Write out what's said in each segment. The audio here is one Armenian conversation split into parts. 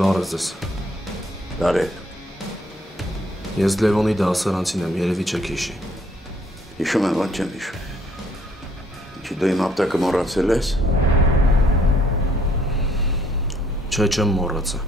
Լարս ես։ Բարև։ Ես Լևոնի դասարանցին եմ, երևի չեք հիշի։ Հիշում եմ, ոնց չեմ հիշում։ Ինչի դու իմ ապտակը մոռացել ես։ Չէ, չեմ մոռացա։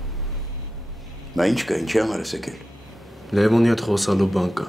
Նա ինչ կա, ինչի համար ես եկել։ Լևոնի հետ խոսալու բան կա։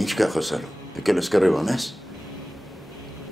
Ինչ կա խոսալու։ Եկել ես կռիվանես։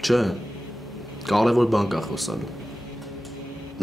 Չէ։ Կարևոր բան կա խոսալու։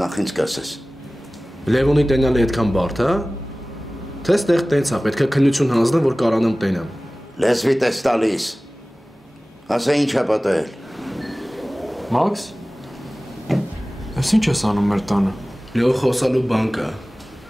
Նախ ինձ կասես։ Լևոնի տենալը այդքան բարդ է, հա? Թե ստեղ տենց է, պետք է քննություն հանձնեմ, որ կարանամ տենամ։ Լեզվիտ ես տալիս։ Ասա ինչ է պատահել։ Մաքս։ Ես ինչ ես անում մեր տանը։ Լեո խոսալու բան կա։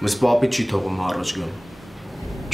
Մս պապի չի թողում առաջ գամ։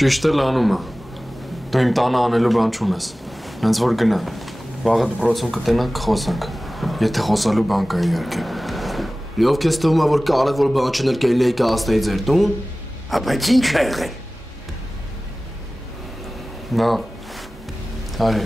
Ճիշտ էլ անում է։ Դու իմ տանը անելու բան չունես։ Հենց որ գնա։ Վաղը դպրոցում կտենանք կխոսանք։ Եթե խոսալու բան կա իհարկե։ Լեով քեզ թվում է, որ կարևոր բան չներկայել էի կհաստայի ձեր տուն։ բայց ինչ է եղել։ Նա։ Արի։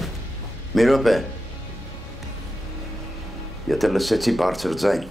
Մի րոպե։ Եթե լսեցի բարձր ձայն,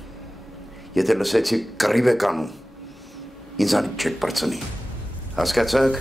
եթե լսեցի կռիվ է կանում, ինձանից չեք բրցնի։ Հասկացաք։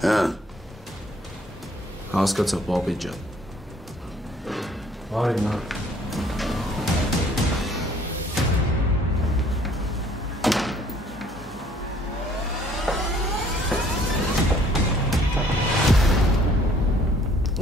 Հա, Հասկացա, պապի ջան։ Արի նա։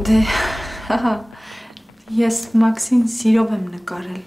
Դե, հա, ես Մաքսին սիրով եմ նկարել,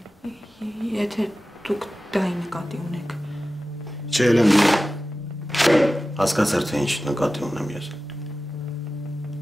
եթե դուք դա նկատի ունեք։ Չէ, Էլեն, հասկացար, թե ինչ նկատի ունեմ ես։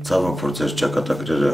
Ցավոք, որ ձեր ճակատագրերը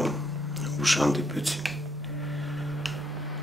ուշ հանդիպեցին։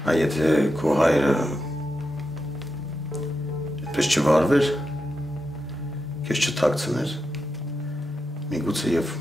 Այ եթե քո հայրը այդպես չվարվեր, քեզ չթաքցներ, միգուցե եւ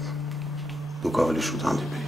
դուք ավելի շուտ հանդիպեի։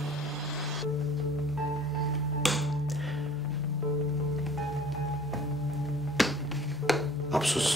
Ափսոս։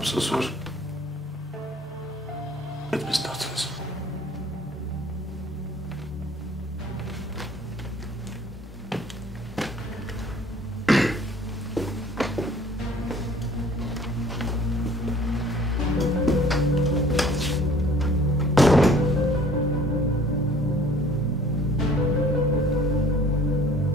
Ափսոս որ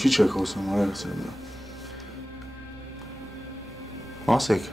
Ինչի՞ չեք խոսում, այացել նա։ Ասեք,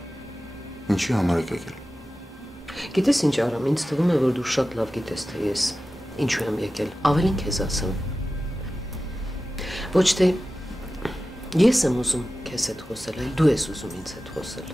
ինչի համար եք եկել։ Գիտես ինչ արամ, ինձ թվում է, որ դու շատ լավ գիտես, թե ես ինչու եմ եկել։ Ավելին քեզ ասեմ։ Ոչ թե ես եմ ուզում քեզ հետ խոսել, այլ դու ես ուզում ինձ հետ խոսել։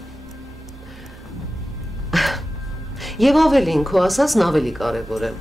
Եվ ավելին քո ասածն ավելի կարևոր է,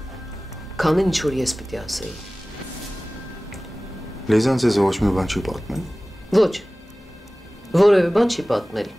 քան ինչ որ ես պիտի ասեի։ Լեզան ձեզ ոչ մի բան չի պատմել։ Ոչ։ Որևէ բան չի պատմել։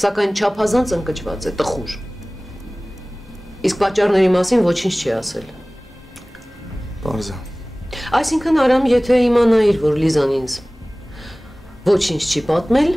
Սակայն չափազանց ընկճված է, տխուր։ Իսկ պատճառների մասին ոչինչ չի ասել։ Պարզա։ Այսինքն Արամ, եթե իմանայիր, որ Լիզան ինձ ոչինչ չի պատմել,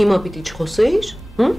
հիմա պիտի չխոսեիր, հմ?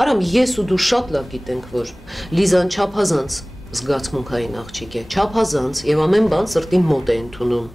Արամ, ես ու դու շատ լավ գիտենք, որ Լիզան չափազանց զգացմունքային աղջիկ է, չափազանց եւ ամեն բան սրտին մոտ է ընդունում։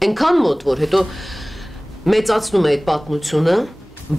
Այնքան մոտ, որ հետո մեծացնում է այդ պատմությունը,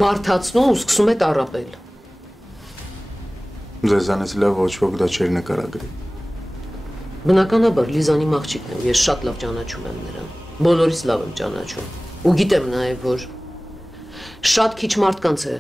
բարթացնում ու սկսում է տարապել։ Ձեզանից լավ ոչ ոք դա չէր նկարագրի։ Բնականաբար Լիզանի աղջիկն եմ, ես շատ լավ ճանաչում եմ նրան։ Բոլորից լավ եմ ճանաչում։ Ու գիտեմ նաև, որ շատ քիչ մարդկանց է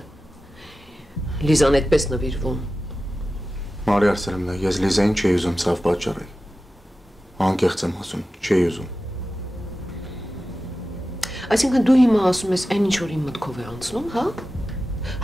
Լիզան այդպես նվիրվում։ Մարի Արսենովնա, ես Լիզային չէի ուզում ցավ պատճառել։ Անկեղծ եմ ասում, չէի ուզում։ Այսինքն դու հիմա ասում ես այն ինչ որ իմ մտքով է անցնում, հա?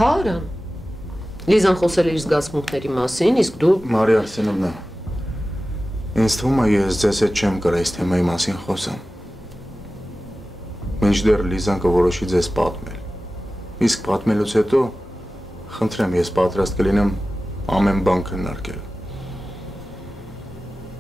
Հա, Արամ։ Լիզան խոսել է իր զգացմունքների մասին, իսկ դու Մարի Արսենովնա, ինձ թվում է ես ձեզ հետ չեմ կարող այս թեմայի մասին խոսամ։ Մինչդեռ Լիզան կորոշի ձեզ պատմել։ Իսկ պատմելուց հետո խնդրեմ, ես պատրաստ կլինեմ ամեն բան քննարկել։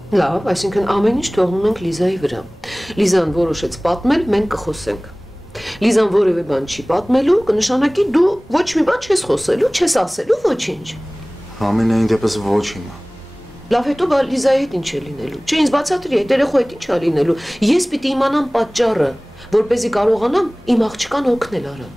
լավ, այսինքն ամեն ինչ թողնում ենք Լիզայի վրա։ Լիզան որոշեց պատմել, մենք կխոսենք։ Լիզան որևէ բան չի պատմելու, կնշանակի դու ոչ մի բան չես խոսելու, չես ասելու ոչինչ։ Ամենայն դեպս ոչ հիմա։ Լավ, հետո բա Լիզայի հետ ինչ է լինելու։ Չէ, ինձ բացատրի, այդ երեխու հետ ինչ է լինելու։ Ես պիտի իմանամ պատճառը, որ เป զի կարողանամ իմ աղջկան օգնել արա։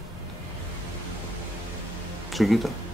Չգիտեմ։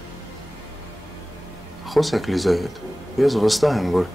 Խոսեք Լիզայի հետ։ Ես վստահ եմ, որ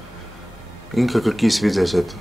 ինքը կկիսվի ձեզ հետ։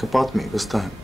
Կպատմի, վստահ եմ։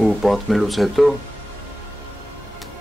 Ու պատմելուց հետո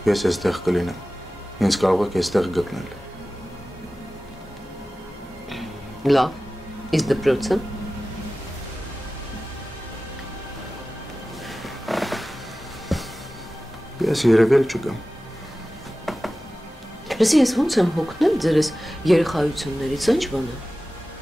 ես այստեղ կլինեմ։ Ինձ կարող եք այստեղ գտնել։ Լավ։ Իսկ դպրոցը։ Ես երևել չգամ։ Լսի, ես ոնց եմ հոգնել ձեր այս երեխայություններից, ինչ բան է։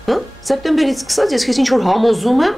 Հա? Սեպտեմբերից սկսած ես քեզ ինչ որ համոզում եմ,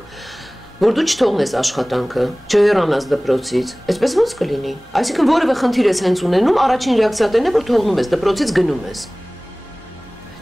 որ դու չթողնես աշխատանքը, չհեռանաս դպրոցից։ Այսպես ոնց կլինի։ Այսինքն որևէ խնդիր ես հենց ունենում, առաջին ռեակցիան է, որ թողնում ես դպրոցից գնում ես։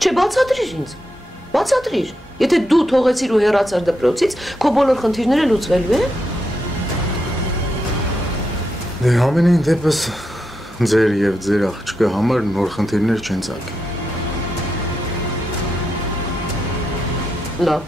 Չէ, բացատրիր ինձ։ Բացատրիր։ Եթե դու թողեցիր ու հեռացար դպրոցից, քո բոլոր խնդիրները լուծվելու են։ Դե ամենայն դեպս ձեր եւ ձեր աղջկա համար նոր խնդիրներ չեն ցակի։ Լավ։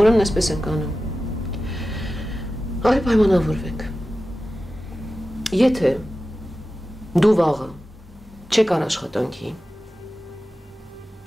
Ուրեմն այսպես ենք անում։ Արի պայմանավորվենք։ Եթե դու վաղը չեկար աշխատանքի,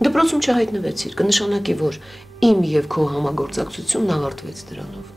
դպրոցում չհայտնվեցիր, կնշանակի, որ իմ եւ քո համագործակցությունն ավարտվեց դրանով։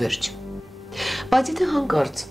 Վերջ։ Բայց եթե հանկարծ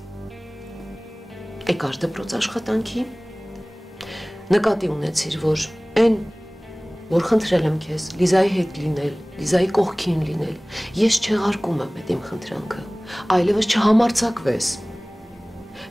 եկար դպրոց աշխատանքի, նկատի ունեցիր, որ այն որ խնդրել եմ քեզ Լիզայի հետ լինել, Լիզայի կողքին լինել։ Ես չեղարկում եմ այդ իմ խնդրանքը, այլևս չհամարցակվես։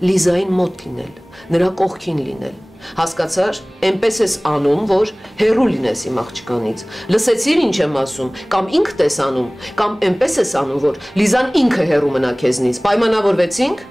Լիզային մոտ լինել, նրա կողքին լինել։ Հասկացար, այնպես ես անում, որ հերու լինես իմ աղջկանից։ Լսեցիր ինչ եմ ասում, կամ ինքդ ես անում, կամ այնպես ես անում, որ Լիզան ինքը հերու մնա քեզնից։ Պայմանավորվեցինք։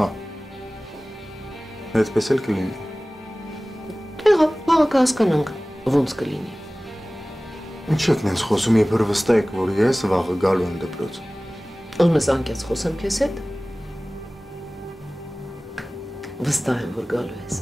Հա։ Այդպես էլ կլինի։ Եղա, բաղը կհասկանանք ոնց կլինի։ Ինչ եք նենց խոսում, երբ վստահ եք, որ ես վաղը գալու եմ դպրոց։ Ուզում ես անկեղծ խոսեմ քեզ հետ։ Վստահ եմ, որ գալու ես։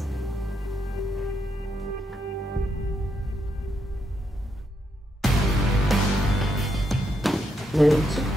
Ներողություն։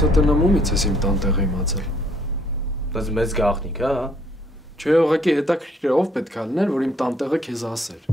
Ասա տնամումից ես իմ տանտեղը իմացել։ Դες մեծ գաղտնիք, հա։ Չէ, ուղղակի հետաքրքիր է, ով պետք է լիներ, որ իմ տանտեղը քեզ ասեր։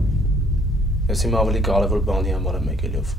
Ես իմ ավելի կարևոր բանի համար եմ եկելով։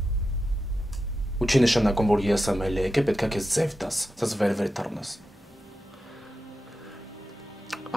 Ու չի նշանակում, որ ես եմ էլ եկե, պետքա քեզ ձև տաս, ցած վեր-վեր թռնես։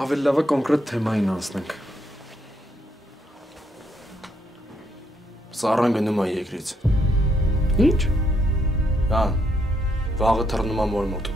Ավելի լավ է կոնկրետ թեմային անցնենք։ Սառան գնում է երկրից։ Ինչ։ Հա։ Վաղը թռնում է մոր մոտ։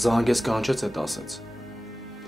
Զանգես կանչեց այդ ասեց։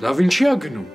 Լավ ինչի է գնում։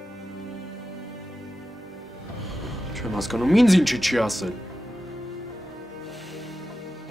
Չեմ հասկանում, ինձ ինչի չի ասել։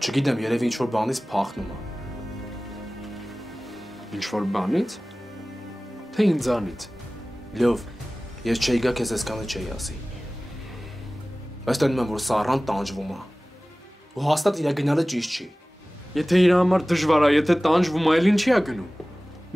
Չգիտեմ, երևի ինչ որ բանից փախնում է։ Ինչ որ բանից։ Թե ինձանից։ Լավ, ես չէի գա քեզ այսքանը չէի ասի։ Բայց տենում եմ, որ Սառան տանջվում է։ Ու հաստատ իր գնալը ճիշտ չի։ Եթե իր համար դժվար է, եթե տանջվում է, այլ ինչի է գնում։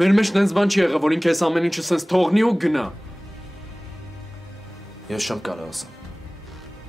Մեր մեջ տենց բան չի եղել, որ ինքը այս ամեն ինչը սենց թողնի ու գնա։ Ես չեմ կարող ասեմ։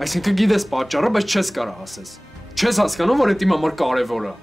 Այսինքն գիտես պատճառը, բայց չես կարող ասես։ Չես հասկանում, որ դա իմ համար կարևոր է։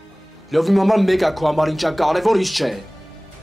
Լավ իմ համար մեկ է քո համար ինչա կարևոր ինչ չէ։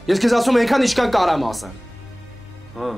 Ես քեզ ասում եմ այնքան ինչքան կարամ ասեմ։ Հա։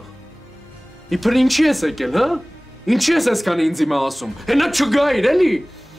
Իբր ինչի ես եկել, հա։ Ինչի ես այսքան ինձ իմա ասում։ Հենա չգայր, էլի։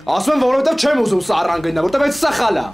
Ասում եմ, որովհետև չեմ ուզում Սառան գնա, որովհետև այդ սխալ է։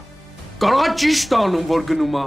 Կարողա ճիշտ անում, որ գնում է։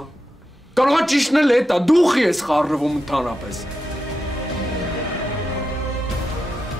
Կարողա ճիշտն էլ էտա, դուխի ես խառնվում ընդհանրապես։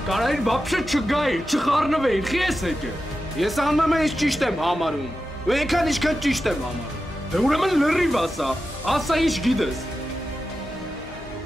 Կարայր բապշը չգայի, չխառնվեի, խի ես եկել։ Ես անում եմ ինչ ճիշտ եմ համարում։ Ու այնքան ինչքան ճիշտ եմ համարում։ Դե ուրեմն լրիվ ասա, ասա ինչ գիտես։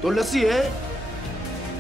Դու լսի է։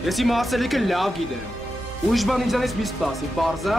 Ես իմ ասելիքը լավ գիտեմ։ Ուրիշ բան ինձանից մի սպասի, բարձա։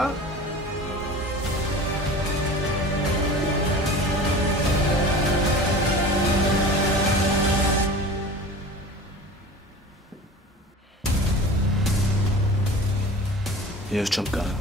Ես չեմ կարա։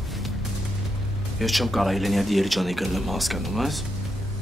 Ես չեմ կարա Էլենիադի երջանի գնեմ հասկանում ես։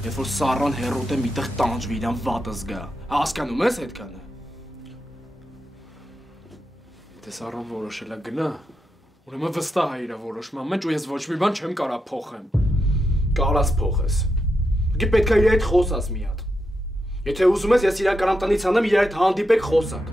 Երբ որ Սառան հերոտ է միտեղ տանջվի իրան վատը զգա։ Հասկանում ես այդքանը։ Եթե Սառան որոշել է գնա, ուրեմն վստահ է իր որոշման մեջ ու ես ոչ մի բան չեմ կարա փոխեմ։ Կարաս փոխես։ Գե պետք է իր հետ խոսած մի հատ։ Եթե ուզում ես, ես իրան կարամ տնից անեմ, իր հետ հանդիպեք խոսակ։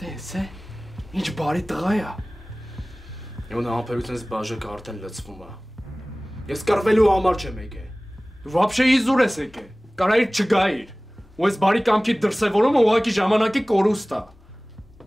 Տես է։ Ինչ բարի տղա է։ Յոնա համբերությունս բաժակը արդեն լցվում է։ Ես կռվելու համար չեմ եկել։ Դու вообще իզուր ես եկե։ Կարայր չգայիր։ Ու այս բարի կամքի դրսևորումը ուղակի ժամանակի կորուստ է։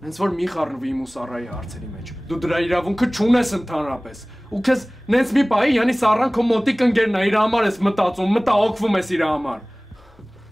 Հենց որ մի խառնվի իմ ու Սառայի հարցերի մեջ։ Դու դրա իրավունքը չունես ընդհանրապես։ Ու քեզ նենց մի պայի, յանի Սառան քո մոտիկ ընկերն է, իր համար ես մտածում, մտահոգվում ես իր համար։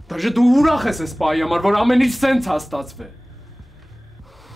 Դաժե դու ուրախ ես այս պայի համար, որ ամեն ինչ սենց հաստատվե։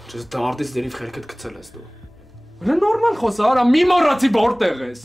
Չես դարտից դերիվ խելքդ գցել ես դու։ Նա նորմալ խոսա, արա մի մոռացի որտեղ ես։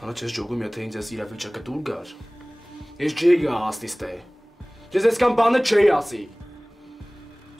Հələ չես ճոգում, եթե ինձ այս իրավիճակը դուր գար։ Ես չէի գա աստիս տե։ Ես այսքան բանը չէի ասի։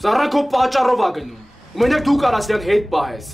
Սառակո պատճառով ա գնում։ Ու մենակ դու կարաս իրան հետ պահես։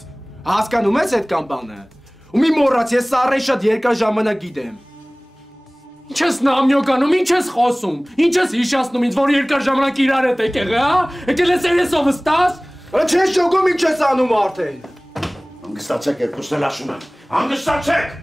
Հասկանում ես այդքան բանը։ Ու մի մոռաց, ես Սառեն շատ երկար ժամանակ գիտեմ։ Ինչ ես նամյոկանում, ինչ ես խոսում։ Ինչ ես հիշացնում ինձ, որ երկար ժամանակ իրար հետ եկել, հա? Եկել ես երեսով ստաս։ Հələ չես ճոգում, ինչ ես անում արդեն։ Հանգստացեք երկուսն էլ ասում եմ։ Հանգստացեք։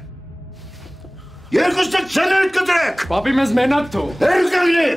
Երկուսը ցեներդ կտրեք։ Պապի մեզ մենակ թող։ Հերու կանգնի։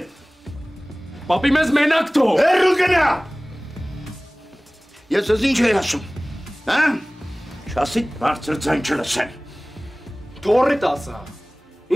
Պապի մեզ մենակ թող։ Հերու գնա։ Ես ես ինչ եմ ասում։ Հա? Շասի բարձր ձայն չլսեն։ Թորիտ ասա։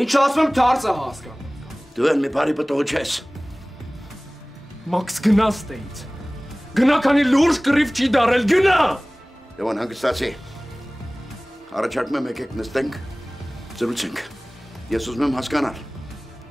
Ինչ ասում դարձա հասկանում։ Դու էլ մի բարի պտող չես։ Մաքս գնաս տեից։ Գնա քանի լուրջ կռիվ չի դարել, գնա։ Եվան հանգստացի։ Առաջարկում եմ եկեք նստենք, զրուցենք։ Ես ուզում եմ հասկանալ։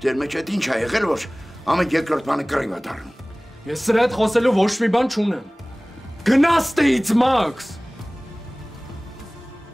Ձեր մեջ այդ ինչ ա եղել, որ ամեն երկրորդ բանը կռիվ է դառնում։ Ես սրա հետ խոսելու ոչ մի բան չունեմ։ Գնաս տեից, Մաքս։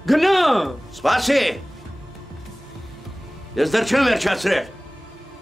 Գնա։ Սպասի։ Ես դեռ չեմ վերջացրել։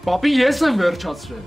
Պապի ես եմ վերջացրել։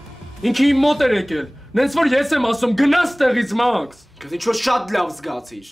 Ինքը իմ մոտ էր եկել։ Նենց որ ես եմ ասում, գնաս տեղից, Մաքս։ Քեզ ինչ որ շատ լավ զգացիր։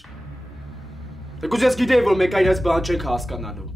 Դեքուզ ես գիտեի, որ մեկ այրած բան չեք հասկանալու։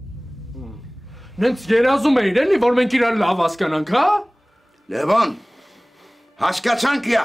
Նենց երազում էիր էլի, որ մենք իրար լավ հասկանանք, հա? Լևոն, հասկացանք յա։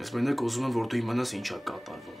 Ես մենակ ուզում եմ, որ դու իմանաս ինչա կատարվում։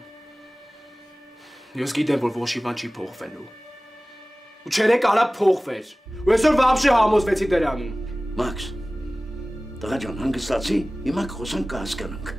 Ես գիտեմ, որ ոչ մի բան չի փոխվելու։ Ու չերե կարա փոխվեր։ Ու այսօր վաբշե համոզվեցի դրանին։ Մաքս։ Տղա ջան, հանգստացի, հիմա կխոսանք կհասկանանք։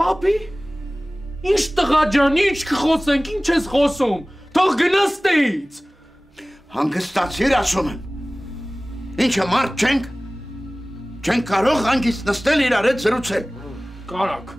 Պապի։ Ինչ տղա ջան, ինչ կխոսենք, ինչ ես խոսում։ Թող գնաս տեից։ Հանգստացիր ասում եմ։ Ինչը մարդ չենք։ Չենք կարող հանգիստ նստել իրար հետ զրուցել։ Կարակ։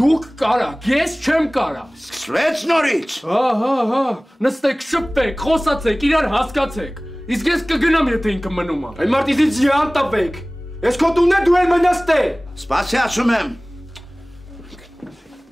Դուք կարակ, ես չեմ կարա։ Սկսվեց նորից։ Հա, հա, հա։ Նստեք, շփվեք, խոսացեք, իրար հասկացեք։ Իսկ ես կգնամ, եթե ինքը մնում է։ Այն մարդից յան տվեք։ Ես քո տունն է դու էլ մնաս տե։ Սպասի ասում եմ։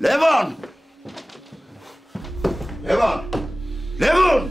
Լևոն։ Լևոն։ Լևոն։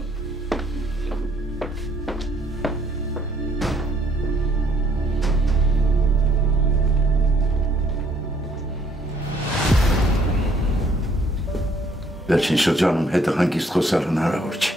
Վերջին շրջանում հետը հանգիստ խոսալ հնարավոր չի։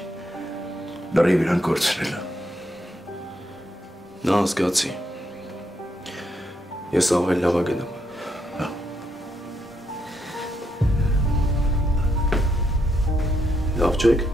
Լրիվ իրան կորցրել է։ Նա զգացի։ Ես ավել լավա գնամ։ Լավ չեք։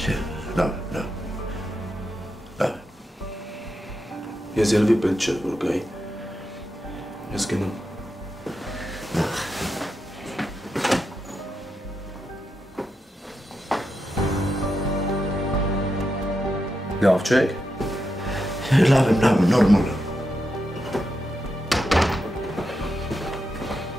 Չէ, լավ, լավ։ Լավ։ Ես ելվի պետք չէ որ գայի։ Ես գնամ։ Լավ չեք։ Լավ եմ, լավ եմ, նորմալ եմ։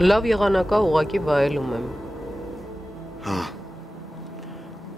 Լավ եղանակա ուղակի վայելում եմ։ Հա։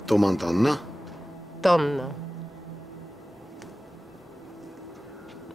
Տոման տանն է։ Տաննա։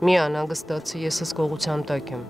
Մի անհանգստացի, ես գողության տակ եմ։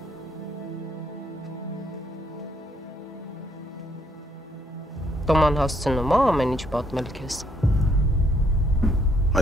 Տոման հասցնում է ամեն ինչ պատմել քեզ։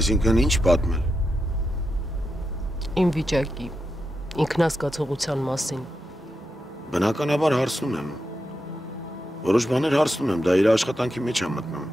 Այսինքն ինչ պատմել։ Իմ վիճակի, ինքնասկացողության մասին։ Բնականաբար հարցնում եմ։ Որոշ բաներ հարցնում եմ, դա իր աշխատանքի մեջ է մտնում։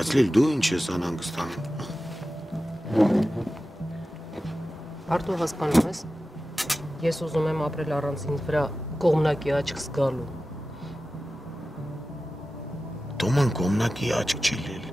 Բայց լիլ դու ինչ ես անհանգստանում։ Արդու հասկանում ես։ Ես ուզում եմ ապրել առանց ինձ վրա կողմնակի աչք զգալու։ Տոման կոմնակի աչք չի լիլ։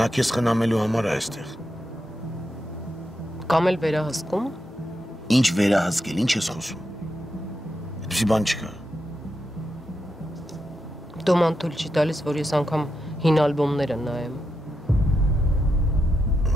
Նա քեզ խնամելու համար այստեղ։ Կամ էլ վերահսկում։ Ինչ վերահսկել, ինչ ես խոսում։ Այդպեսի բան չկա։ Տոման թույլ չի տալիս, որ ես անգամ հին ալբոմները նայեմ։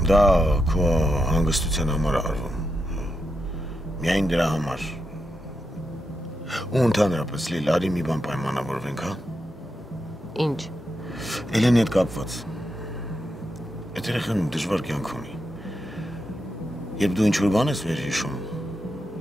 Դա քո հանգստության համար արվում։ Միայն դրա համար։ Ու ընդհանրապես լիլ, արի մի բան պայմանավորվենք, հա։ Ինչ։ Էլենի հետ կապված։ Այդ երեխան դժվար կյանք ունի։ Երբ դու ինչ-որ բան ես վերհիշում,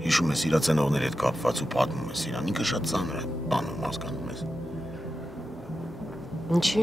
հիշում ես իր ծնողների հետ կապված ու պատմում ես իրան, ինքը շատ ծանր է բանում, հասկանում ես։ Ինչի։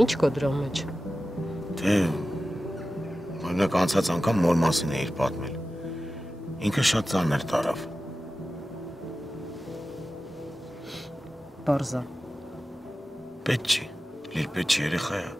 Ինչ կա դրա մեջ։ Թե օրինակ անցած անգամ մոր մասին է իր պատմել։ Ինքը շատ ծանր տարավ։ Բարզա։ Պետք չի։ Լիլ պետք չի երեխա է։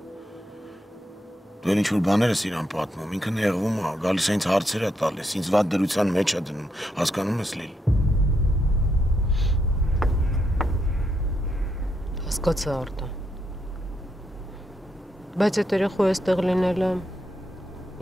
Դու ինչ որ բաներ ես իրան պատմում, ինքը նեղվում է, գալիս է ինձ հարցեր է տալիս, ինձ վատ դրության մեջ է դնում, հասկանում ես լիլ։ Հասկացա արդա։ Բայց այդ երեխու այստեղ լինելը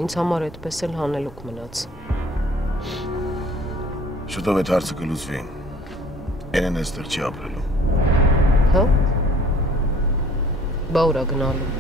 ինձ համար այդպես էլ հանելուկ մնաց։ Շուտով այդ հարցը կլուծվի։ Երեն այստեղ չի ապրելու։ Հա։ Բա ուրա գնալու։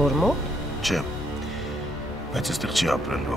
Որ մոտ։ Չէ։ Բայց այստեղ չի ապրելու։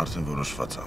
Արդեն որոշված է։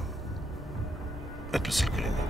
Այդպես էլ կլինի։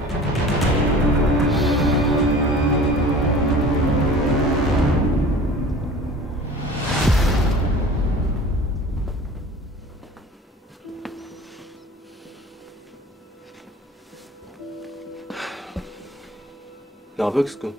Լավ եք զգում։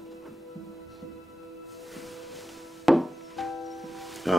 Հա,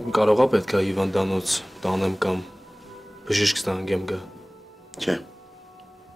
Կարողա պետքա հիվանդանոց տանեմ կամ բժիշկ ստանգեմ գա։ չէ։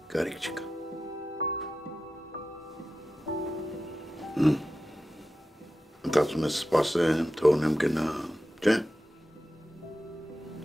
Կարիք չկա։ Մտածում ես սպասեմ, թողնեմ գնա, չէ։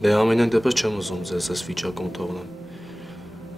Դե ամենայն դեպս չեմ ուզում ձեզ այս վիճակում թողնեմ։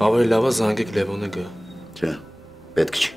Ավելի լավ է զանգեք Լևոնը գա։ Չէ, պետք չի։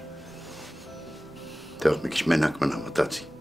Թող մի քիչ մենակ մնա մտածի։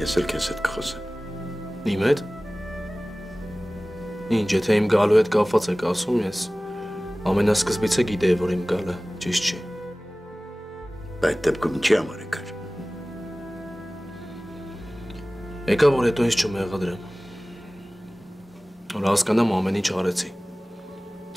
Ես էլ քեզ հետ կխոսեմ։ Իմ հետ։ Ինչ, եթե իմ գալու հետ կապված եք ասում, ես ամենասկզբից է գիտեի, որ իմ գալը ճիշտ չի։ Բայց դեպքում ինչի համար եկար։ Եկա որ հետո ինձ չմեղադրեմ։ Որ հասկանամ ամեն ինչ արեցի։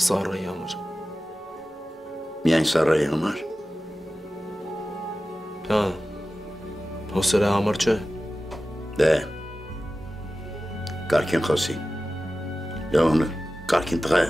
Սարայի համար։ Միայն Սարայի համար։ Հա։ Հոսերա համար չէ։ Դե։ Կարքին խոսի։ Լեոնը կարքին տղա է։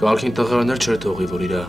Կարգին տղաներ չէր թողի, որ իրա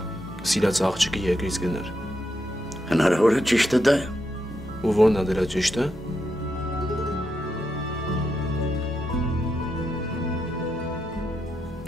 սիրած աղջիկի երկրից գներ։ Հնարավոր է ճիշտը դա Ու որն է դրա ճիշտը։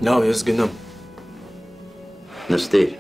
Լավ, ես գնամ։ Նստիր։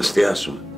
Նստի ասում։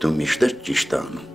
դու միշտ էլ ճիշտ անում։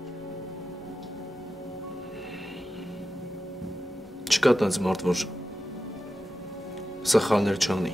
Չկա տանց մարդ, որ սխալներ չանի։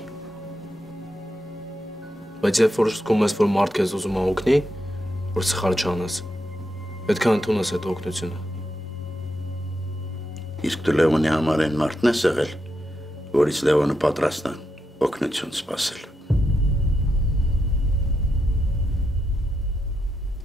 Բայց երբ որ զգում ես, որ մարդ քեզ ուզում է օգնի, որ սխալ չանաս, պետք է ընդունես այդ օգնությունը։ Իսկ դու Լևոնի համար այն մարդն ես եղել, որից Լևոնը պատրաստ է օգնություն սպասել։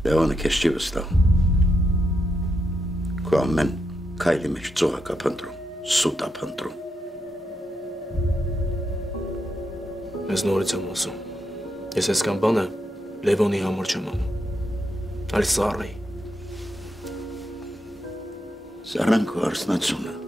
Լևոնը քեզ չի վստահում։ Քո ամեն քայլի մեջ ծողակա փնտրում, սուտա փնտրում։ Ես նորից եմ ասում։ Ես այսքան բանը Լևոնի համար չեմ անում։ Այլ Սարայի։ Սառան քո արսնացումը։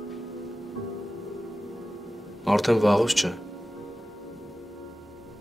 Արդեն վաղուց չէ։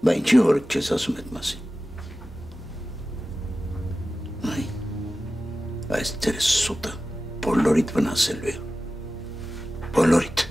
Բա ինչի հորդ չես ասում այդ մասին։ այս ձեր սուտը բոլորիդ վնասելու է։ Բոլորիդ։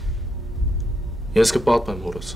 Ես կպատմեմ հորս։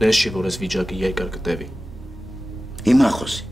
Դες չի, որ ես վիճակի երկար կտևի։ Հիմա խոսի։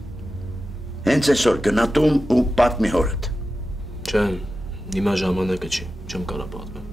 Հենց այսօր գնատում ու պատմի հորդ։ Չէ, հիմա ժամանակը չի, չեմ կարա պատմեմ։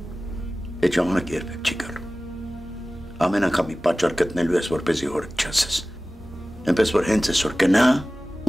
Այդ ժամանակ երբեք չի գալու։ Ամեն անգամ մի պատճառ գտնելու ես, որպեսզի հորդ չասես։ Այնպես որ հենց այսօր գնա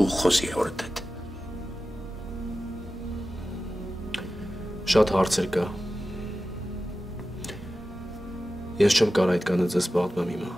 ու խոսի հորդ հետ։ Շատ հարցեր կա։ Ես չեմ կարող այդքանը ձեզ պատմեմ հիմա։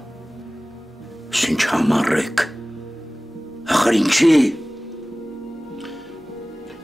Ինչ համառեք։ Ախր ինչի։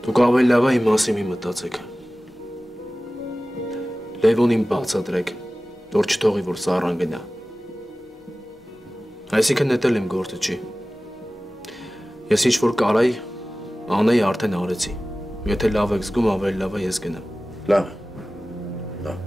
Դուք ավելի լավ է իմ մասին մի մտածեք։ Լևոնին բացատրեք, որ չթողի, որ սառան գնա։ Այսինքն նետել իմ գործը չի։ Ես ինչ որ կարայի, անեի արդեն արեցի։ Եթե լավ եք զգում, ավելի լավ է ես գնամ։ Լավ։ Լավ։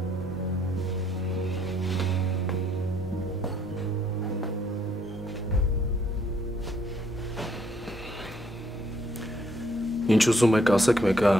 Ինչ ուզում եք ասեք, մեկը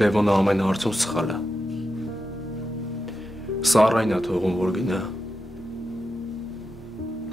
Լևոնը ամեն հարցում սխալ է։ Սառայն է թողում, որ գնա։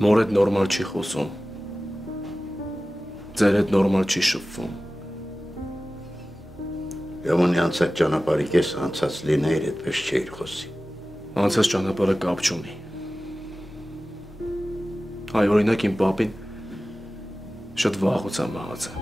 Մոր հետ նորմալ չի խոսում։ Ձեր հետ նորմալ չի շփվում։ Լևոնի անցած ճանապարհի կես անցած լինեիր այդպես չէիր խոսի։ Անցած ճանապարհը կապ չունի։ Այ օրինակ իմ պապին շատ վաղուց է մահացել։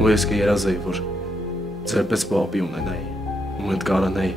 Ու ես կերազեի, որ ձերպես պապի ունենայի, ու հետ կարանայի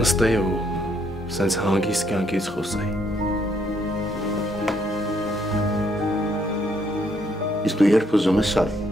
նստեի ու սենց հանգիստ կյանքից խոսեի։ Իսկ դու երբ ուզում ես արի։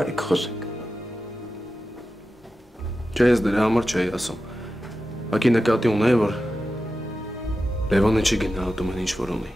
Արի խոսեք։ Չէ, ես դրա համար չէի ասում։ Ակի նկատի ունեի, որ Լևոնը չի գնահատում այն ինչ որ ունի։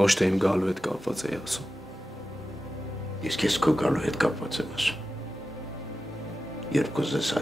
Ոչ թե իմ գալու հետ կապված էի ասում։ Իսկ ես քո գալու հետ կապված եմ ասում։ Երբ կուզես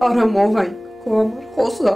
Արամ ով է ինքը քո համար խոսա։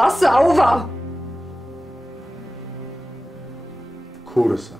Ասա ով է։ Քուրս է։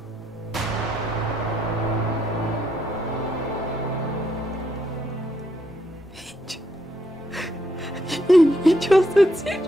Ինչ ասացիր։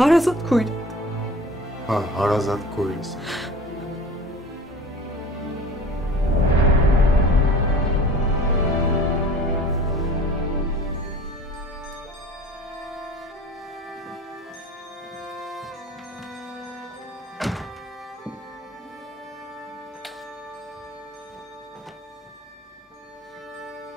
Հարազատ քույր։ Հա, հարազատ քույրս։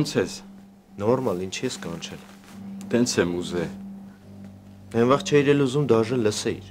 Ոնց ես։ Նորմալ, ինչի ես կանչել։ Տենց եմ ուզե։ Այն վաղ չէիր էլ ուզում դաժե լսեիր։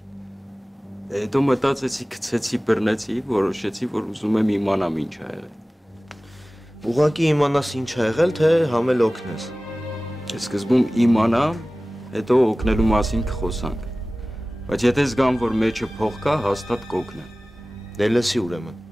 Հետո մտածեցի, գցեցի, բռնեցի, որոշեցի, որ ուզում եմ իմանամ ինչ ա եղել։ Ուղղակի իմանաս ինչ ա եղել, թե համել օգնես։ Սկզբում իմանամ, հետո օգնելու մասին կխոսանք։ Բայց եթե զգամ, որ մեջը փող կա, հաստատ կօգնեմ։ Դե լսի ուրեմն։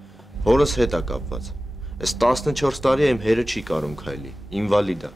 Հորս հետ է կապված։ Այս 14 տարի իմ հերը չի կարում քայլի, ինվալիդ է։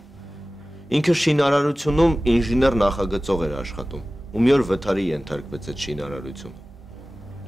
Ինքը շինարարությունում ինժեներ նախագծող էր աշխատում, ու մի օր վթարի ենթարկվեց այդ շինարարությունը։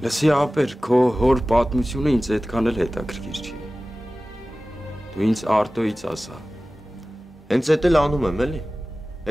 Լսի ապեր, քո հոր պատմությունը ինձ այդքան էլ հետաքրքիր չի։ Դու ինձ արտոից ասա։ Հենց էդ էլ անում եմ, էլի։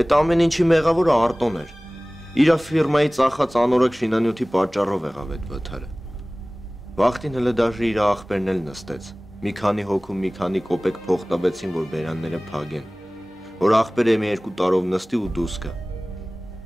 Այդ ամեն ինչի մեղավորը Արտոն էր։ Իրա ֆիրմայի ծախած անորակ շինանյութի պատճառով եղավ այդ վթարը։ Վախտին հələ դաժե իր աղբերն էլ նստեց։ Մի քանի հոգու մի քանի կոպեկ փող տվեցին, որ բերանները փագեն։ Որ աղբերը մի երկու տարով նստի ու դուրս գա։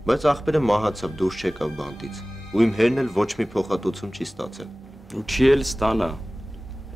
Բայց աղբերը մահացավ, դուրս չեկավ բանտից։ Ու իմ հերն էլ ոչ մի փոխհատուցում չի ստացել։ Ու չի էլ ստանա։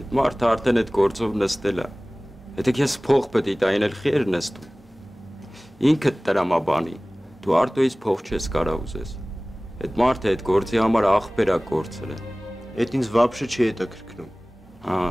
Այդ մարդը արդեն այդ գործով նստել է։ Եթե քեզ փող պետք է տային էլ խեր նստում։ Ինքդ տրամաբանի։ Դու արտոից փող չես կարա ուզես։ Այդ մարդը այդ գործի համար աղբերա կորցրել է։ Այդ ինձ վաբշե չի հետաքրքրում։ Հա։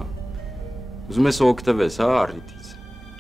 Ուզում ես օգտվես, հա, առիթից։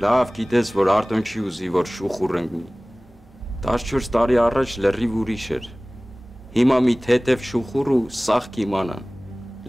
Լավ, գիտես, որ Արտոն չի ուզի, որ շուխուր ընկնի։ 14 տարի առաջ լրիվ ուրիշ էր։ Հիմա մի թեթև շուխուր ու սաղ կիմանան։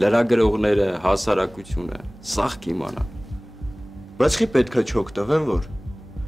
Լրագրողները, հասարակությունը, սաղ կիմանան։ Բայց խի պետքա չօգտվեն, որ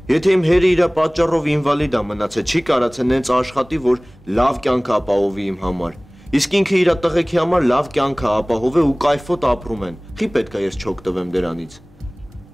Եթե իմ հերը իր պատճառով ինվալիդ է մնացել, չի կարացել նենց աշխատի, որ լավ կյանք ապահովի իմ համար։ Իսկ ինքը իր տղեկի համար լավ կյանք է ապահով է ու կայֆոտ ապրում են։ Խի պետքա ես չօգտվեմ դրանից։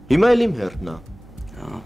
Հիմա էլ իմ հերն է։ Հա։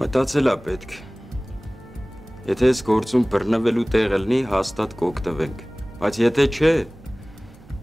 Մտածել է պետք։ Եթե այս գործում բռնվելու տեղ լինի, հաստատ կօգտվենք։ Բայց եթե չէ,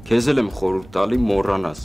քեզ էլ եմ խորհուրդ տալի մոռանաս։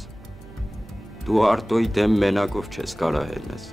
Դու արտոյի դեմ մենակով չես կարա հելնես։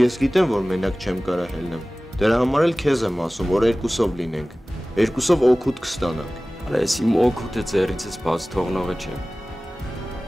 Ես գիտեմ, որ մենակ չեմ կարա հելնեմ։ Դրա համար էլ քեզ եմ ասում, որ երկուսով լինենք։ Երկուսով օգուտ կստանանք։ Արա ես իմ օգուտը ձեռիցս բաց թողնողը չեմ։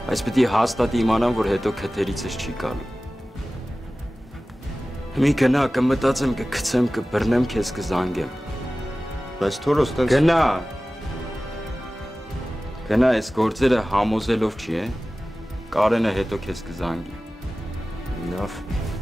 Պետք է հաստատ իմանամ, որ հետո քթերիցս չի գալու։ Մի գնա, կմտածեմ, կգցեմ, կբռնեմ քեզ կզանգեմ։ Բայց թորոս տենց Գնա։ Գնա, այս գործերը համոզելով չի, է։ Կարենը հետո քեզ կզանգի։ Լավ։ Մաքս։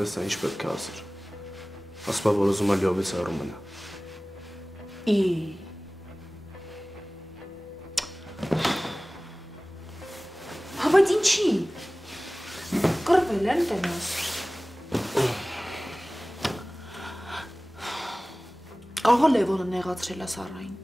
տեսա, ինչ պետք է ասեր։ Ասպա որ ուզում է լյովից հեռու մնա։ Ի։ Հա, բայց ինչի։ Կռվել են տենաս։ Ահա Լևոնը նեղացրել է Սարային։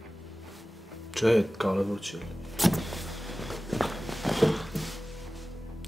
Չէ, կարևոր չի։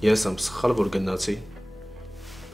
Ես եմ սխալ որ գնացի։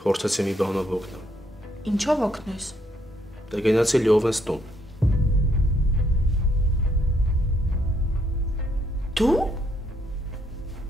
Փորձեցի մի բանով օգնել։ Ինչով օգնես։ Դե գնացի լյովենս տուն։ Դու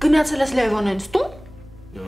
գնացել ես Լևոնենց տուն։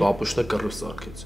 Պապուշտը կռիվ սարքեց։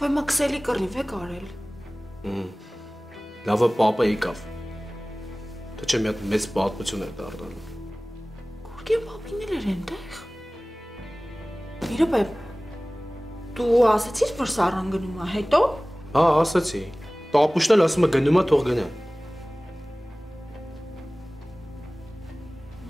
Ոյ մաքսելի կռիվ է կարել։ Լավը պապը եկավ։ Թե չէ մի հատ մեծ պատմություն էր դառնալու։ Գուրգեն պապին էլ էր այնտեղ։ Իրոք է դու ասացիր որ Սարան գնում է հետո։ Հա, ասացի։ Պապուշտն էլ ասում է գնում է, թող գնա։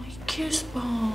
Այ քեզ բան։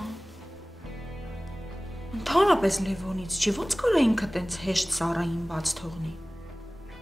Ընդհանրապես Լևոնից չի ոնց կարա ինքը տենց հեշտ Սարային բաց թողնի։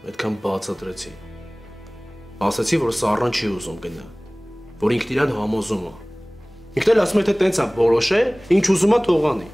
Այդքան բացատրեցի։ Ասացի, որ Սառան չի ուզում գնա, որ ինքն իրան համոզում է։ Ինքն էլ ասում է թե տենց է որոշե, ինչ ուզում է թողանի։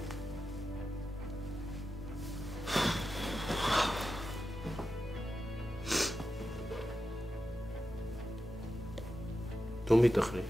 Դու մի տխրի։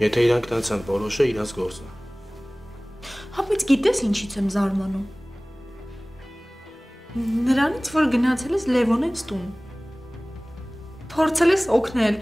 Եթե իրանք տենց են որոշե, իրանց գործը։ Հա բայց գիտես ինչից եմ զարմանում։ Նրանից որ գնացել ես Լևոնենց տուն։ Փորձել ես օգնել։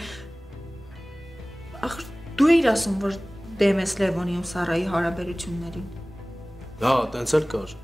Ախ դու էիր ասում որ դեմ ես Լևոնի ու Սարայի հարաբերություններին։ Հա, տենց էլ կար։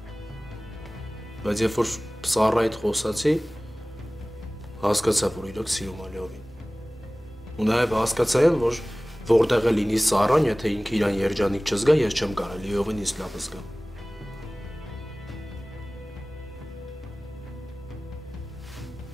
Բայց երբ որ Սառայիդ խոսացի, Հասկացա, որ իրոք սիրում է Լևին։ Ու նաև հասկացա էլ, որ որտեղ է լինի Սարան, եթե ինքը իրան երջանիկ չզգա, ես չեմ կարող Լևին ինձ լավ զգամ։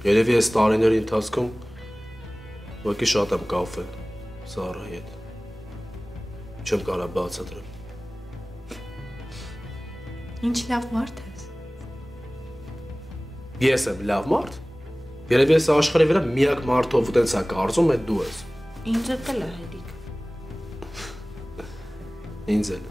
Երևի այս տարիների ընթացքում ոքի շատ եմ կապվել Սարայի հետ։ Չեմ կարող բացատրել։ Ինչ լավ մարդ ես։ Ես եմ լավ մարդ։ Երևի այս աշխարհի վրա միակ մարդով ու տենց է կարծում է դու ես։ Ինձ էլ է հերիք։ Ինձ էլ։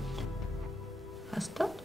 Հաստատ։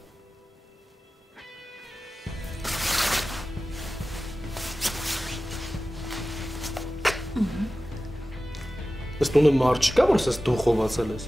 Ըստ ունը մարդ չկա, որ ասես դու խովածել ես։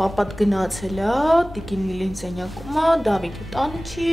Պապատ գնացել է, Տիկին Լիլին սենյակում է, Դավիթը տանը չի։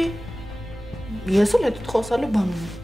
Ես էլ այդ խոսալու բան ունեմ։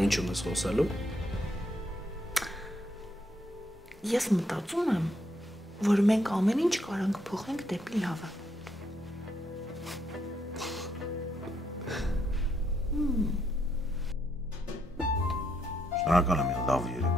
Ինչու՞ ես խոսալու։ Ես մտածում եմ, որ մենք ամեն ինչ կարանք փոխենք դեպի լավը։ Շնորհակալ եմ լավ համար։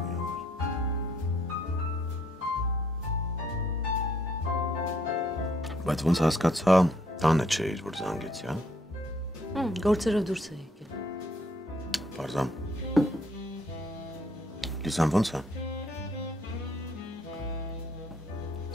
Բայց ոնց հասկացա, տանը չէիր, որ զանգեցի, հա։ Հմ, գործերով դուրս է եկել։ Բարձամ։ Լիսան ոնց է։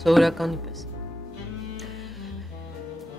Սովորականի պես։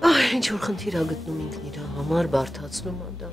Այ, ինչ որ խնդիր ա գտնում ինքն իր համար, բարթացնում ա դա։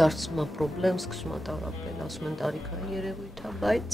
Դարձնում ա խնդրեմ, սկսում ա տարապել, ասում են տարիքային երևույթ ա, բայց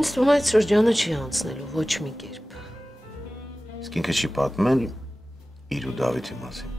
ինձ թվում է այդ շրջանը չի անցնելու ոչ մի կերպ։ Իսկ ինքը չի պատմել իր ու Դավիթի մասին։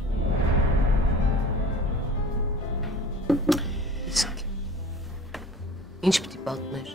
ինչ պիտի պատմեր։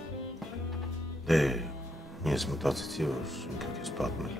Դե, ես մտածեցի, որ ինքը քեզ պատմել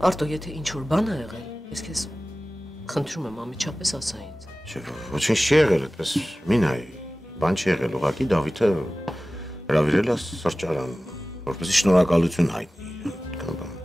Արտո, եթե ինչ որ բան ա եղել, ես քեզ խնդրում եմ ամիջապես ասա ինձ։ Չէ, ոչինչ չի եղել, այդպես մի նայ։ Բան չի եղել, ուղղակի Դավիթը հravirել է սրճարան, որպեսզի շնորհակալություն հայտնի կամ բան։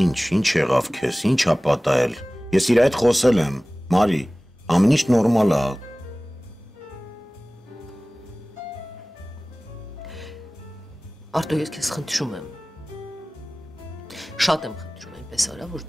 Ինչ, ինչ եղավ քեզ, ինչ ա պատահել։ Ես իր հետ խոսել եմ, Մարի, ամեն ինչ նորմալ է։ Արտո, ես քեզ խնդրում եմ։ Շատ եմ խնդրում այնպես արա, որ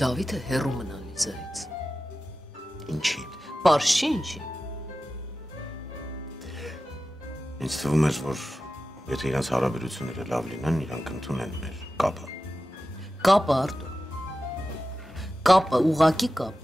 Դավիթը հեռու մնա Լիզայից։ Ինչի։ Պարզ չի ինչի։ Ինձ թվում էր, որ եթե իրանց հարաբերությունները լավ լինեն, իրանք ընդունեն մեր կապը։ Կապը Արտո։ Կապը, ուղակի կապ։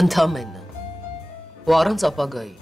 Ընդամենը։ Ու առանց ապագայի։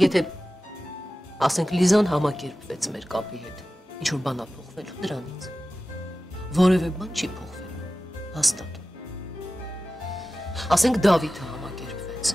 Եթե ասենք Լիզան համակերպվեց մեր կապի հետ, ինչ որ բան ա փոխվելու դրանից։ Որևէ բան չի փոխվելու։ Հաստատ։ Ասենք Դավիթը համակերպվեց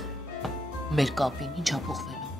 մեր կապին, ինչ ա փոխվելու։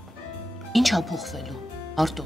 Ինչ ա փոխվելու։ Արտո,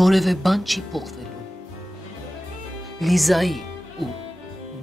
որևէ բան չի փոխվելու։ Լիզայի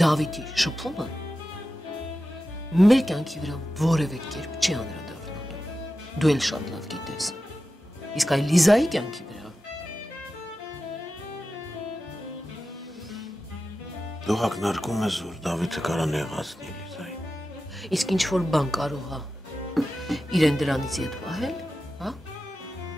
Դավիթի շփումը մեր կյանքի վրա որևէ կերպ չի անդրադառնալու։ Դու էլ շատ լավ գիտես։ Իսկ այ Լիզայի կյանքի վրա Դու հակնարկում ես, որ Դավիթը կարա նեղացնի Լիզային։ իսկ ինչ որ բան կարող է իրեն դրանից ետ պահել, հա?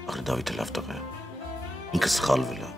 Ախր Դավիթը լավ տղա է։ Ինքը սխալվել է։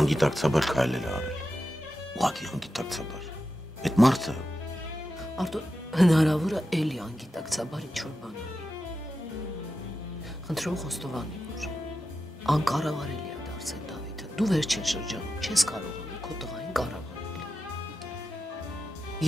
Անգիտակցաբար քայլել է արել։ Ուղղակի անգիտակցաբար։ Այդ մարդը Արտո հնարավոր է էլի անգիտակցաբար ինչ որ բան անի։ Խնդրում խոստովանի, որ անկառավարելի է դարձել Դավիթը։ Դու վերջին շրջանում չես կարողանում քո տղային կառավարել։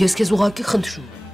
Ես քեզ ուղակի խնդրում եմ։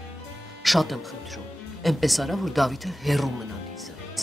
Շատ եմ խնդրում։ Էնպես արա, որ Դավիթը հեռու մնա Լիզայից։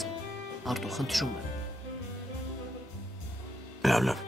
Արտո խնդրում եմ։ լավ լավ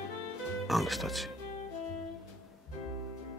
անգստացի։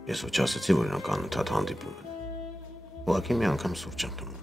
Ես ոչ ասացի, որ իրանք անընդհատ հանդիպում են։ Ուղղակի մի անգամ սուրճ եմ տնում։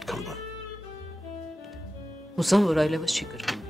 Այդքան բան։ Հուսամ, որ այլևս չի կրկնվի։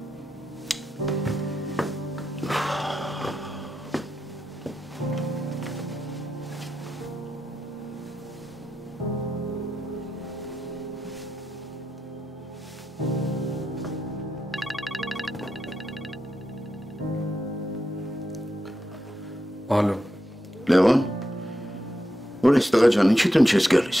ջան, ինչի դեմ չես գալիս։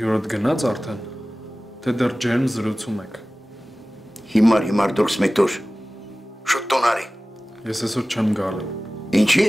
յուրոտ գնաց արդեն։ Թե դեռ ջերմ զրուցում եք։ Հիմար հիմար դուրս մեկ դուր։ Շուտ տուն արի։ Ես այսօր չեմ գալու, Ինչի։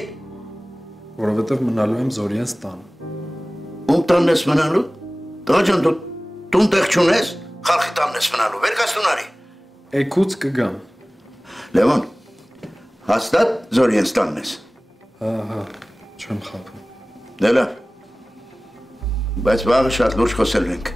որովհետև մնալու եմ Զորիենց տան։ Ում տանն ես մնալու։ Տղա ջան, դու տուն տեղ չունես։ Խալխի տանն ես մնալու։ Վեր կաս տուն արի։ Էկուց կգամ։ Լևոն։ Հաստատ Զորիենց տանն ես։ Ահա, չեմ խափում։ Դե լավ։ Բայց վաղը շատ լուրջ խոսելու ենք։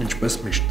Ինչպես միշտ։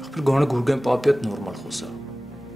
Ախպեր գոնե Գուրգեն պապի հետ նորմալ խոսա։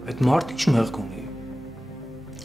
Այդ մարդ ինչ մեղք ունի։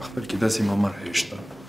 Ախպեր գիտես իմ համար հեշտ է։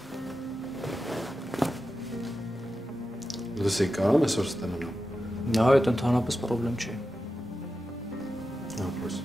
Լսի կարամ այսօր ստանանամ։ Նա այդ ընդհանրապես խնդրեմ չի։ Ապրես։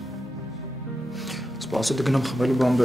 Սպասի դե գնամ խմելու բան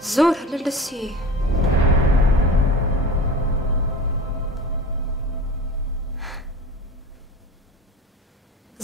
Զոր հələ լսի։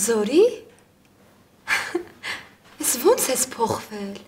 Զորի։ Ես ո՞նց ես փոխվել։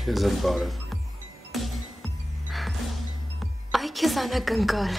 Քեզ էլ բարև։ Այ քեզ անակնկալ։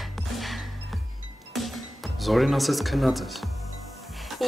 Զորին ասես քնած ես։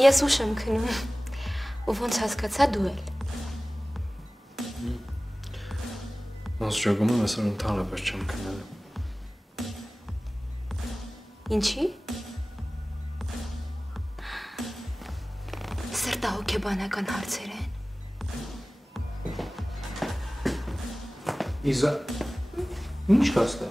Ես ուշ եմ քնում։ Ու ոնց հասկացա դու էլ։ Ոնց ճոգում եմ այսօր ընդհանրապես չեմ քնելու։ Ինչի։ Սրտա հոգեբանական հարցեր են։ Իզա Ինչ կաստա։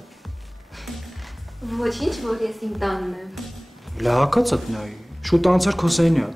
Ոչինչ, որ ես իմ տանն եմ։ Լահակացդ նայի։ Շուտ անցար քո սենյակ։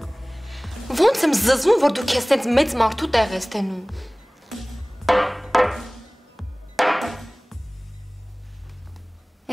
Ոնց եմ զզվում, որ դու քեզ տենց մեծ մարդու տեղ ես տենում։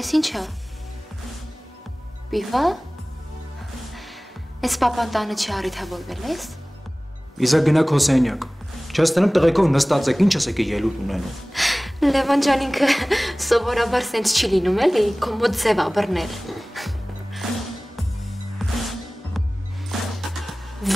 Էս ի՞նչ է։ Պիվա։ Էս պապան տանը չի առիթավորվել ես։ Իզա գնա քո սենյակ։ Չես տնեմ տղեկով նստած եք, ինչ եկե ելույթ ունենում։ Լևոն ջան ինքը սովորաբար սենց չի լինում էլի, քո մոտ ձև ա բռնել։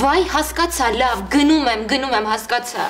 Վայ, հասկացա, լավ, գնում եմ, գնում եմ, հասկացա։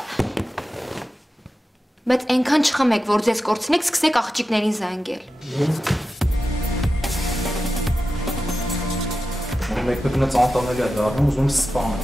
Բայց այնքան չխմեք, որ ձեզ կորցնեք, սկսեք աղջիկներին զանգել։ Մեկ մեկնած անտանելի է դառնում, ուզում եմ սպանել։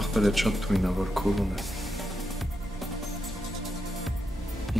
Ախպեր այդ շատ թույն է, որ քով ունե։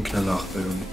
Ինքն էլ ախպեր ունի։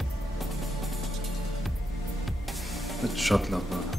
Այդ շատ լավ բան է։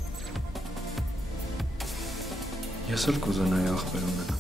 Ես էլ կուզենայի ախպեր ունենալ։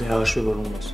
Դե հաշվի որ ունես։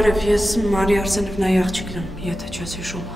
Բարև, ես Մարի Արսենովնայի աղջիկն եմ, եթե չես հիշում։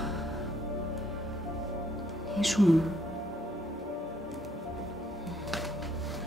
Հիշում եմ։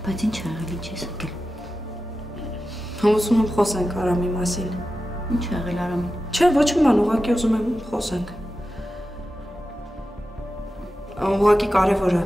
Բայց ինչ ա եղել, ինչ ես եկել։ Ուզում եմ խոսենք Արամի մասին։ Ինչ ա եղել Արամին։ Չէ, ոչ մի բան, ուղղակի ուզում եմ խոսենք։ Ուղղակի կարևոր է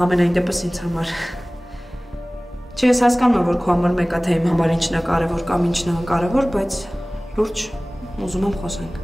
համենայն դեպս ինձ համար։ Չէ, ես հասկանում եմ, որ քո համար մեկա թե իմ համար ինչն է կարևոր կամ ինչն է անկարևոր, բայց լուրջ ուզում եմ խոսենք։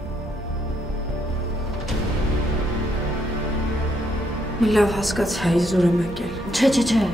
Մի լավ հասկացա, իզուր եմ եկել։ Չէ, չէ, չէ։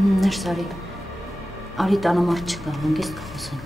Ներս արի։ Արի տանը մարդ չկա, հանգիստ կխոսենք։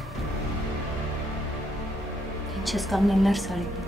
Ինչ ես կանգնել ներս արի։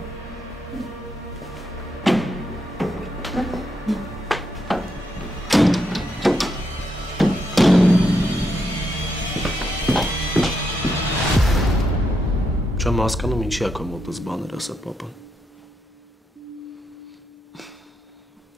Չեմ հասկանում ինչի է քո մոտս բաներ ասա papan։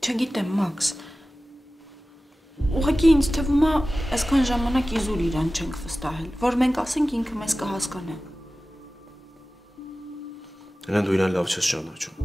Չգիտեմ, Մաքս։ Ուղղակի ինձ թվում է, այսքան ժամանակ իզուր իրան չենք վստահել, որ մենք ասենք ինքը մեզ կհասկանա։ Հենց դու իրան լավ չես ճանաչում։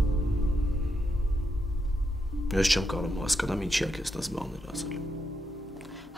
Ես չեմ կարող հասկանամ ինչի է քեզ տես բաներ ասել։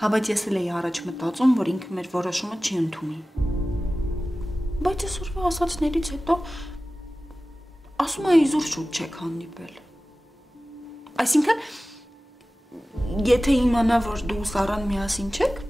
Հա, բայց ես էլ էի առաջ մտածում, որ ինքը մեր որոշումը չի ընդունի։ Բայց այսօրվա ասածներից հետո ասում է իզուր շուտ չեք հանդիպել։ Այսինքն եթե իմանա, որ դու Սարան միասին չեք,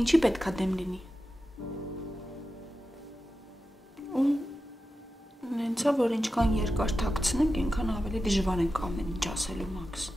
ինչի պետքա դեմ լինի։ Ու նենցա, որ ինչքան երկար թաքցնենք, այնքան ավելի դժվար ենք ամեն ինչ ասելու Մաքս։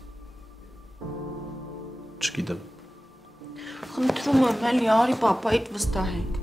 Չգիտեմ։ Խնդրում եմ, էլի արի papaիդ վստահենք։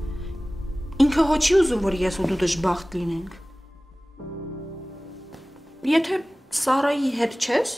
Ինքը հո չի ուզում, որ ես ու դու դժբախտ լինենք։ Եթե Սարայի հետ չես,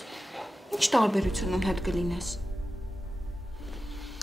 ինչ տարբերությունում հետ կլինես։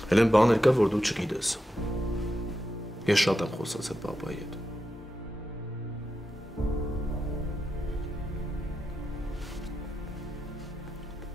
Հելեն բաներ կա, որ դու չգիտես։ Ես շատ եմ խոսացել papaի հետ։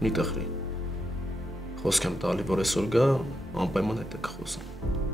Մի տխրի։ Խոսք եմ տալի, որ այսօր գա, անպայման հետ եք խոսում։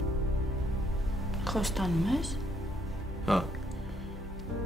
Խոստանում ես։ Հա։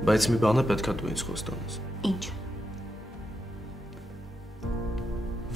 Բայց մի բան է պետքա դու ինձ խոստանես։ Ինչ։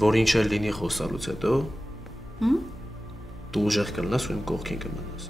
Որ ինչ էլ լինի խոսալուց հետո, Հմ։ դու ուժեղ կլնաս ու իմ կողքին կմնաս։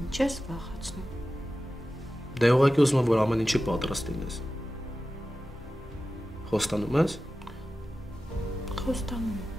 Ինչ ես վախացնում։ Դե ուղղակի ուզում եմ, որ ամեն ինչի պատրաստ լինես։ Խոստանում ես։ Խոստանում եմ։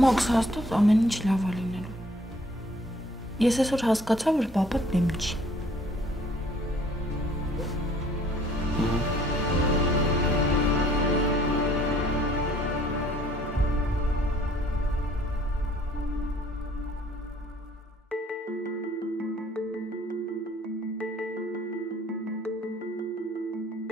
Մոքս հաստատ ամեն ինչ լավ է լինելու։ Ես այսօր հասկացա, որ papa դեմ չի։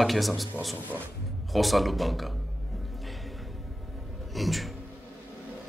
Դա քեզ եմ սպասում, բա։ Խոսալու բան կա։ Ինչ։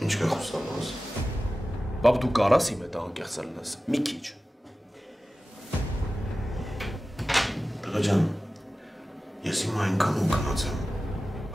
Ինչ կա խոսալու աս։ Բաբ դու կարաս իմ հետ անկեղծ լինես։ Մի քիչ։ Տղա ջան, ես հիմա այնքան հոգնած եմ,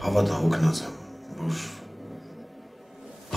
հավատա հոգնած եմ, որ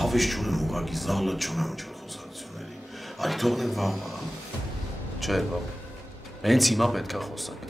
հավես չունեմ ուղղակի զալը չունեմ ինչ խոսակցությունների։ Արի թողնենք վաղվա։ Չէ, բաբ։ Հենց հիմա պետքա խոսանք։ Լավ,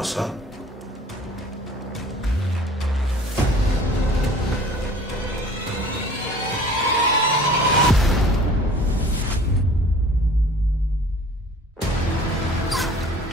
ասա։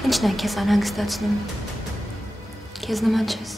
Ինչն է քեզ անհանգստացնում։ Քեզ նման չես։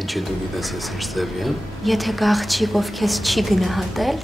Ինչի դու գիտես ես ինչ ձևի եմ։ Եթե կա աղջիկ, ով քեզ չի գնահատել,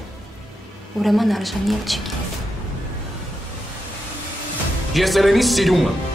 ուրեմն արժանի էլ չի քեզ։ Ես Էլենին սիրում եմ։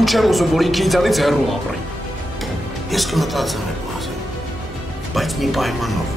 Ու չեմ ուզում, որ ինքը ինձանից հեռու ապրի։ Ես կմտածեմ այդ մասին, բայց մի պայմանով։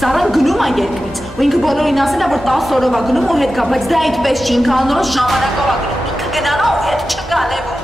Սարան գնում է երկրից, ու ինքը բոլորին ասել է, որ 10 օրով է գնում ու հետ գա, բայց դա այդպես չի, ինքը անորոշ ժամանակով է գնում։ Ինքը գնանա ու հետ չգա, Լևոն։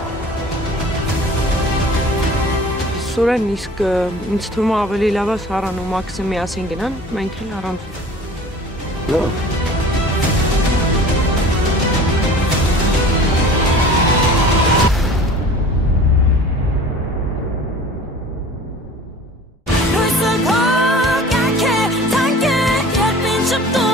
Սուրեն, իսկ ինձ թվում ավելի լավ է Սարան ու Մաքսը միասին գնան, մենք էլ առանց։ Լավ։